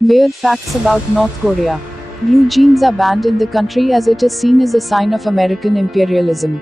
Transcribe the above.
Weird facts about North Korea. Blue jeans are banned in the country as it is seen as a sign of American imperialism.